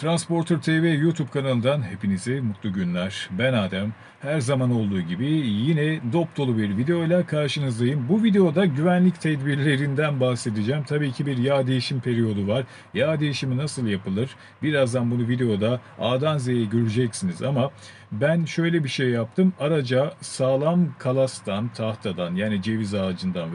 Transporter TV YouTube kanalından hepinize mutlu günler. Ben Adem. Her zaman olduğu gibi yine dop dolu bir videoyla karşınızdayım. Bu videoda güvenlik tedbirlerinden bahsedeceğim. Tabii ki bir yağ değişim periyodu var. Yağ değişimi nasıl yapılır? Birazdan bunu videoda A'dan Z'ye göreceksiniz ama ben şöyle bir şey yaptım. Araca sağlam kalastan, tahtadan yani ceviz ağacından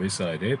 vesaire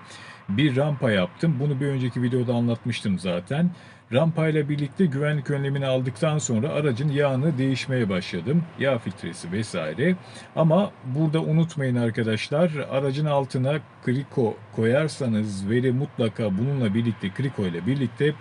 bir rampa yaptım. Bunu bir önceki videoda anlatmıştım zaten. Rampayla birlikte güvenlik önlemini aldıktan sonra aracın yağını değişmeye başladım. Yağ filtresi vesaire. Ama burada unutmayın arkadaşlar aracın altına kriko koyarsanız ve de mutlaka bununla birlikte kriko ile birlikte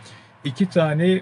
iki tane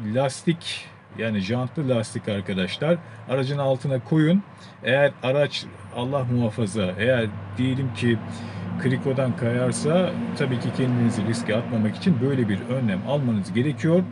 lastik yani jantlı lastik arkadaşlar aracın altına koyun. Eğer araç Allah muhafaza eğer diyelim ki krikodan kayarsa tabii ki kendinizi riske atmamak için böyle bir önlem almanız gerekiyor.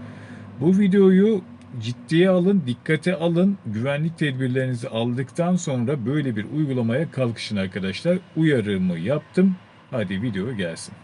Bu videoyu ciddiye alın, dikkate alın. Güvenlik tedbirlerinizi aldıktan sonra böyle bir uygulamaya kalkışın arkadaşlar. Uyarımı yaptım. Hadi video gelsin.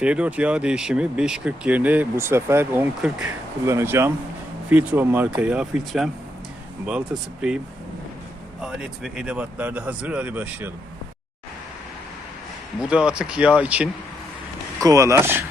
T4 yağ değişimi 5.40 yerine bu sefer 10.40 kullanacağım. Filtron marka yağ filtrem, balta spreyim, alet ve edevatlar da hazır. Hadi başlayalım. Bu da atık yağ için kovalar.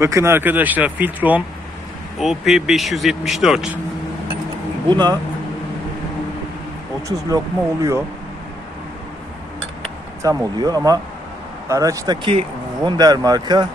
Bakın arkadaşlar Filtron OP574. Buna 30 lokma oluyor. Tam oluyor ama araçtaki Wunder marka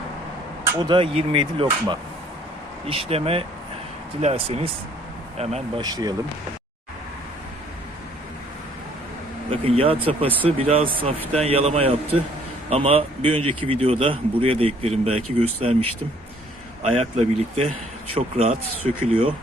o da 27 lokma. İşleme dilerseniz hemen başlayalım. Bakın yağ tapası biraz hafiften yalama yaptı. Ama bir önceki videoda buraya da eklerim belki göstermiştim. Ayakla birlikte çok rahat sökülüyor.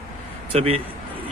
Tabi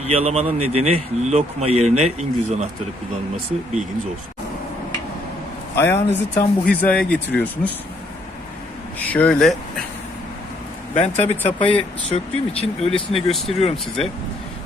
yalamanın nedeni lokma yerine İngiliz anahtarı kullanılması bilginiz olsun. Ayağınızı tam bu hizaya getiriyorsunuz. Şöyle ben tabi tapayı söktüğüm için öylesine gösteriyorum size.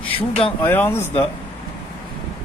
Şuradan ayağınızla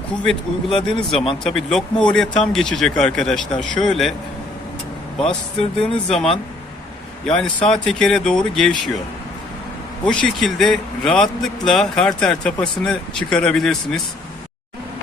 kuvvet uyguladığınız zaman tabi lokma oraya tam geçecek arkadaşlar. Şöyle bastırdığınız zaman yani sağ tekere doğru gevşiyor. O şekilde rahatlıkla karter tapasını çıkarabilirsiniz.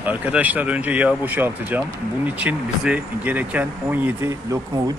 Arkadaşlar önce yağ boşaltacağım. Bunun için bize gereken 17 lokma uç.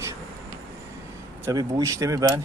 Tabi bu işlemi ben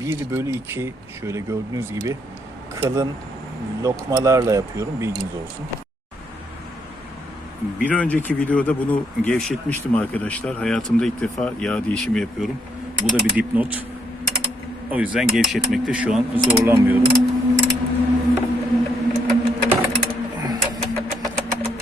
1 bölü 2 şöyle gördüğünüz gibi kalın lokmalarla yapıyorum. Bilginiz olsun. Bir önceki videoda bunu gevşetmiştim arkadaşlar. Hayatımda ilk defa yağ değişimi yapıyorum. Bu da bir dipnot. O yüzden gevşetmekte şu an zorlanmıyorum.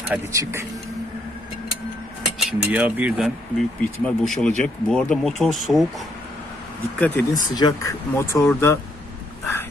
Hadi çık. Şimdi yağ birden büyük bir ihtimal boşalacak. Bu arada motor soğuk. Dikkat edin sıcak motorda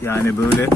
yani böyle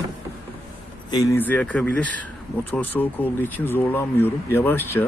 elinizi yakabilir. Motor soğuk olduğu için zorlanmıyorum. Yavaşça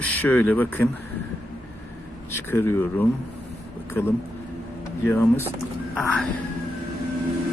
şöyle bakın çıkarıyorum. Bakalım yağımız. Ah.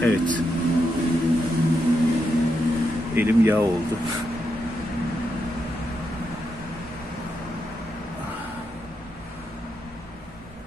Evet. Elim yağ oldu.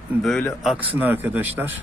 Böyle aksın arkadaşlar.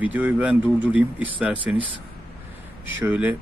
Videoyu ben durdurayım isterseniz. Şöyle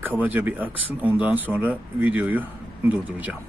kabaca bir aksın. Ondan sonra videoyu durduracağım.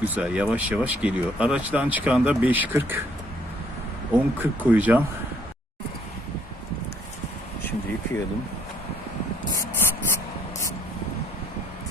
Güzel yavaş yavaş geliyor. Araçtan çıkan da 5.40 10.40 koyacağım. Şimdi yıkayalım.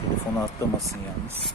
Telefonu atlamasın yalnız.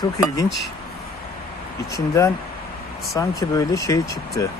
Çok ilginç. İçinden sanki böyle şey çıktı.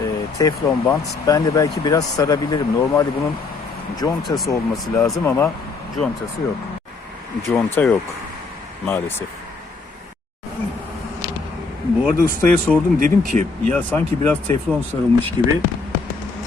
E, teflon bant. Ben de belki biraz sarabilirim. Normalde bunun contası olması lazım ama contası yok. Conta yok maalesef. Bu arada ustaya sordum dedim ki ya sanki biraz teflon sarılmış gibi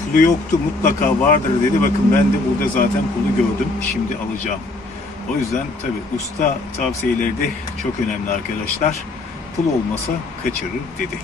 pulu yoktu mutlaka vardır dedi. Bakın ben de burada zaten pulu gördüm. Şimdi alacağım. O yüzden tabi usta tavsiyeleri de çok önemli arkadaşlar. Pul olmasa kaçırır dedi.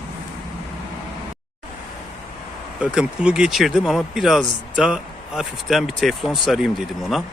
Bakın pulu geçirdim ama biraz da hafiften bir teflon sarayım dedim ona.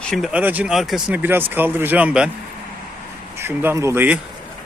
Şimdi aracın arkasını biraz kaldıracağım ben. Şundan dolayı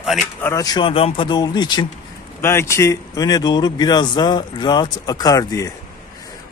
hani araç şu an rampada olduğu için belki öne doğru biraz daha rahat akar diye.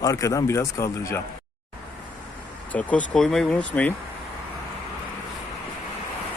Arkadan biraz kaldıracağım. Takoz koymayı unutmayın.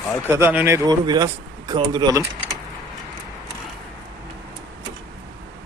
Arkadan öne doğru biraz kaldıralım.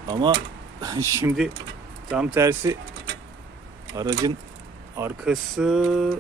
Ama şimdi tam tersi aracın arkası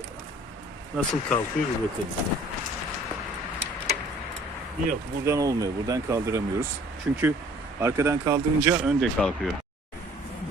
nasıl kalkıyor bir bakalım. Yok buradan olmuyor. Buradan kaldıramıyoruz. Çünkü arkadan kaldırınca önde kalkıyor.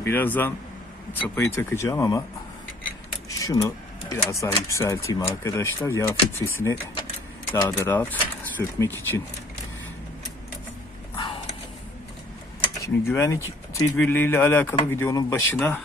Birazdan tapayı takacağım ama şunu biraz daha yükselteyim arkadaşlar. Yağ filtresini daha da rahat sökmek için. Şimdi güvenlik tedbirleriyle alakalı videonun başına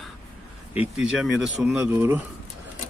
ekleyeceğim ya da sonuna doğru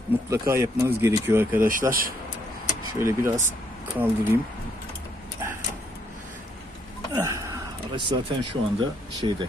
mutlaka yapmanız gerekiyor arkadaşlar. Şöyle biraz kaldırayım. Araç zaten şu anda şeyde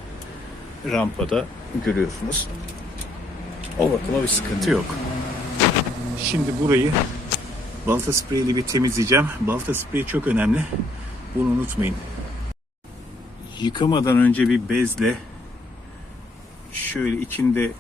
rampada görüyorsunuz. O bakıma bir sıkıntı yok. Şimdi burayı balta spreyiyle bir temizleyeceğim. Balta spreyi çok önemli. Bunu unutmayın. Yıkamadan önce bir bezle şöyle içinde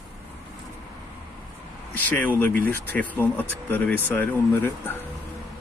şey olabilir, teflon atıkları vesaire onları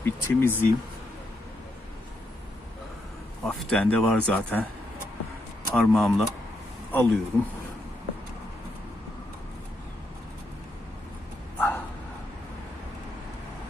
bir temizleyeyim. Hafiften de var zaten. Parmağımla alıyorum.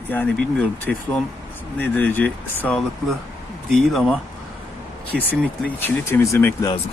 Yani bilmiyorum teflon ne derece sağlıklı değil ama kesinlikle içini temizlemek lazım.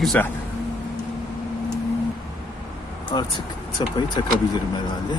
Güzel. Artık tapayı takabilirim herhalde.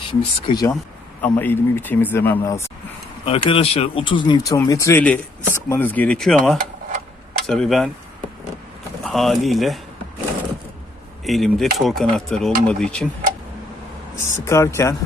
Şimdi sıkacağım ama elimi bir temizlemem lazım. Arkadaşlar 30 Nm ile sıkmanız gerekiyor ama tabii ben haliyle elimde tork anahtarı olmadığı için sıkarken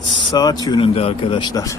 saat yönünde arkadaşlar.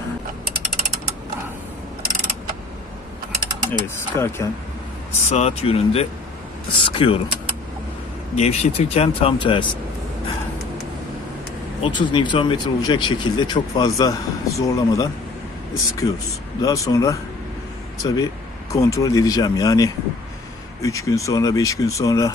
Evet sıkarken saat yönünde sıkıyorum. Gevşetirken tam tersi. 30 Nm olacak şekilde çok fazla zorlamadan sıkıyoruz. Daha sonra tabi kontrol edeceğim. Yani 3 gün sonra 5 gün sonra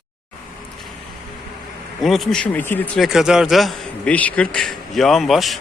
Unutmuşum 2 litre kadar da 5.40 yağım var.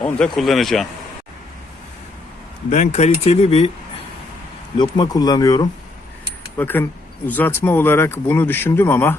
Onu da kullanacağım. Ben kaliteli bir lokma kullanıyorum. Bakın uzatma olarak bunu düşündüm ama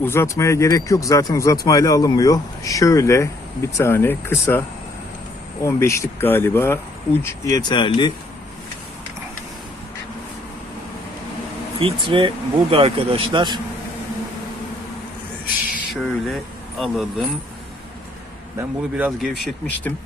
uzatmaya gerek yok. Zaten uzatmayla alınmıyor. Şöyle bir tane kısa 15'lik galiba uç yeterli. Filtre burada arkadaşlar. Şöyle alalım. Ben bunu biraz gevşetmiştim.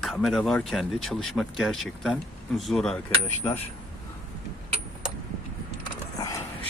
Kamera varken de çalışmak gerçekten zor arkadaşlar.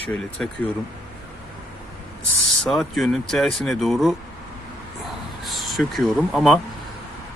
Şöyle takıyorum. Saat yönünün tersine doğru söküyorum ama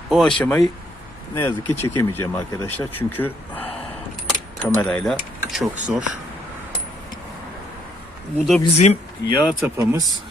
o aşamayı ne yazık ki çekemeyeceğim arkadaşlar. Çünkü kamerayla çok zor. Bu da bizim yağ tapamız.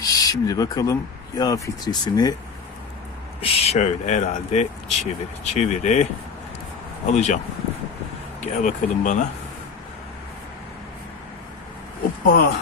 Şimdi bakalım yağ filtresini şöyle herhalde çevir çevire alacağım. Gel bakalım bana. Hoppa.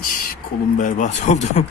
İş, kolum berbat oldu.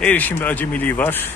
Her işin bir acemiliği var.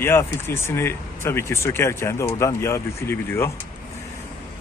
Yağ filtresini tabii ki sökerken de oradan yağ dökülebiliyor.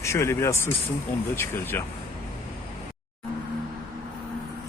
Şöyle biraz sızsın onu da çıkaracağım.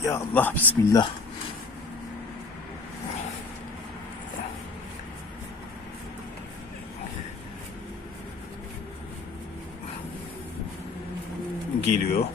Ya Allah bismillah. Geliyor.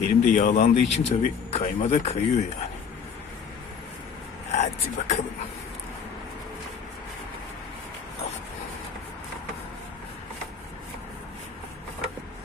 Elimde yağlandığı için tabii kaymada kayıyor yani. Hadi bakalım.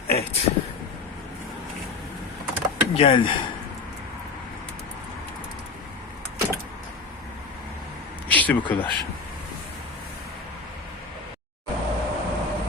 Evet. Geldi. İşte bu kadar.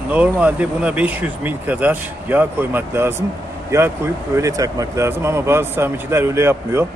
Normalde buna 500 mil kadar yağ koymak lazım. Yağ koyup öyle takmak lazım ama bazı tamirciler öyle yapmıyor.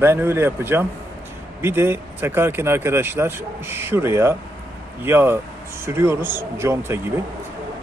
Ben öyle yapacağım. Bir de takarken arkadaşlar şuraya yağ sürüyoruz conta gibi.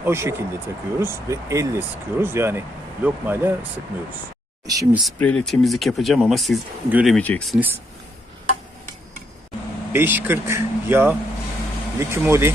O şekilde takıyoruz ve elle sıkıyoruz. Yani lokmayla sıkmıyoruz. Şimdi spreyle temizlik yapacağım ama siz göremeyeceksiniz. 5.40 yağ, likimoli.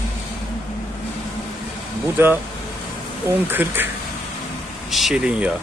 Bu da 10.40 şelin yağı.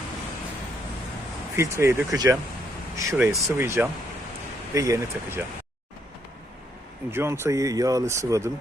Filtreye dökeceğim. Şuraya sıvayacağım ve yerine takacağım. Contayı yağlı sıvadım.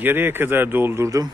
Yarıya kadar doldurdum.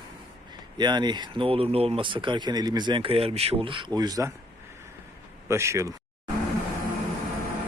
Yani ne olur ne olmaz sakarken elimizden kayar bir şey olur. O yüzden başlayalım.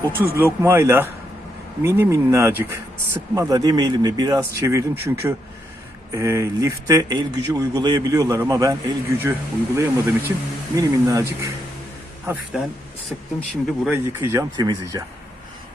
30 lokmayla mini minnacık sıkma da demeyelim de biraz çevirdim çünkü e, lifte el gücü uygulayabiliyorlar ama ben el gücü uygulayamadığım için mini minnacık hafiften sıktım. Şimdi burayı yıkayacağım, temizleyeceğim.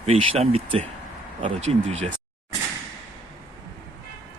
Ve işlem bitti. Aracı indireceğiz.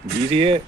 Geriye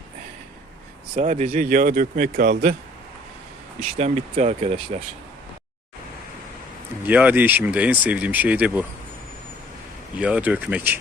sadece yağ dökmek kaldı. İşlem bitti arkadaşlar. Yağ değişiminde en sevdiğim şey de bu. Yağ dökmek.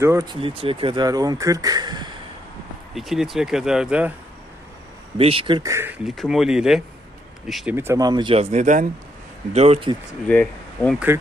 Dört litre kadar 10.40 2 litre kadar da 5.40 likumoli ile işlemi tamamlayacağız. Neden 4 litre 10.40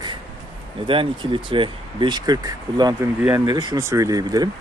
neden 2 litre 5.40 kullandım diyenlere şunu söyleyebilirim.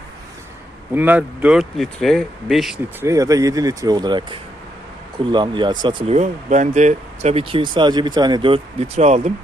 Bunlar 4 litre, 5 litre ya da 7 litre olarak kullan ya satılıyor. Ben de tabii ki sadece bir tane 4 litre aldım.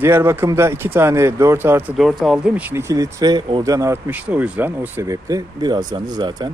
Diğer bakımda iki tane 4 artı 4 aldığım için 2 litre oradan artmıştı. O yüzden o sebeple birazdan da zaten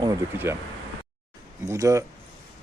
onu dökeceğim. Bu da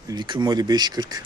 Likumoli 540.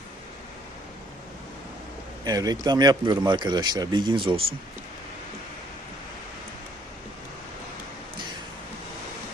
Yani reklam yapmıyorum arkadaşlar. Bilginiz olsun.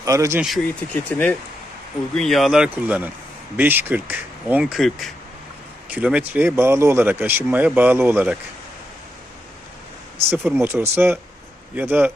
Aracın şu etiketine uygun yağlar kullanın. 5.40, 10.40 kilometreye bağlı olarak, aşınmaya bağlı olarak. Sıfır motorsa ya da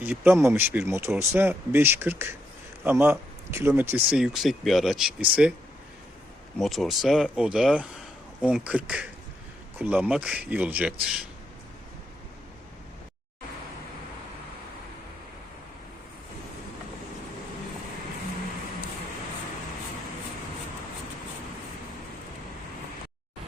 yıpranmamış bir motorsa 5.40 ama kilometresi yüksek bir araç ise motorsa o da 10.40 kullanmak iyi olacaktır.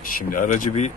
Şimdi aracı bir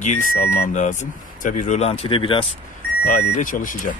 geri salmam lazım. Tabii rölantide biraz haliyle çalışacak.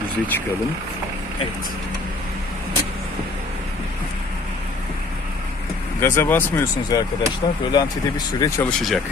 Düze çıkalım. Evet. Gaza basmıyorsunuz arkadaşlar. Rölantide bir süre çalışacak.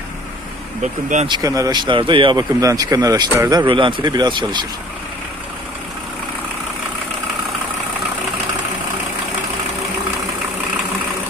Bakımdan çıkan araçlarda, yağ bakımdan çıkan araçlarda rölantide biraz çalışır.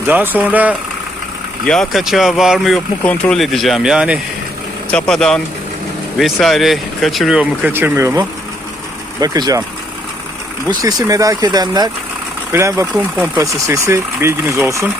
Daha sonra yağ kaçağı var mı yok mu kontrol edeceğim. Yani tapadan vesaire kaçırıyor mu kaçırmıyor mu bakacağım. Bu sesi merak edenler fren vakum pompası sesi bilginiz olsun.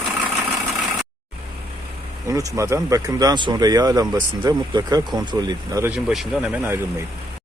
Unutmadan bakımdan sonra yağ lambasında mutlaka kontrol edin. Aracın başından hemen ayrılmayın.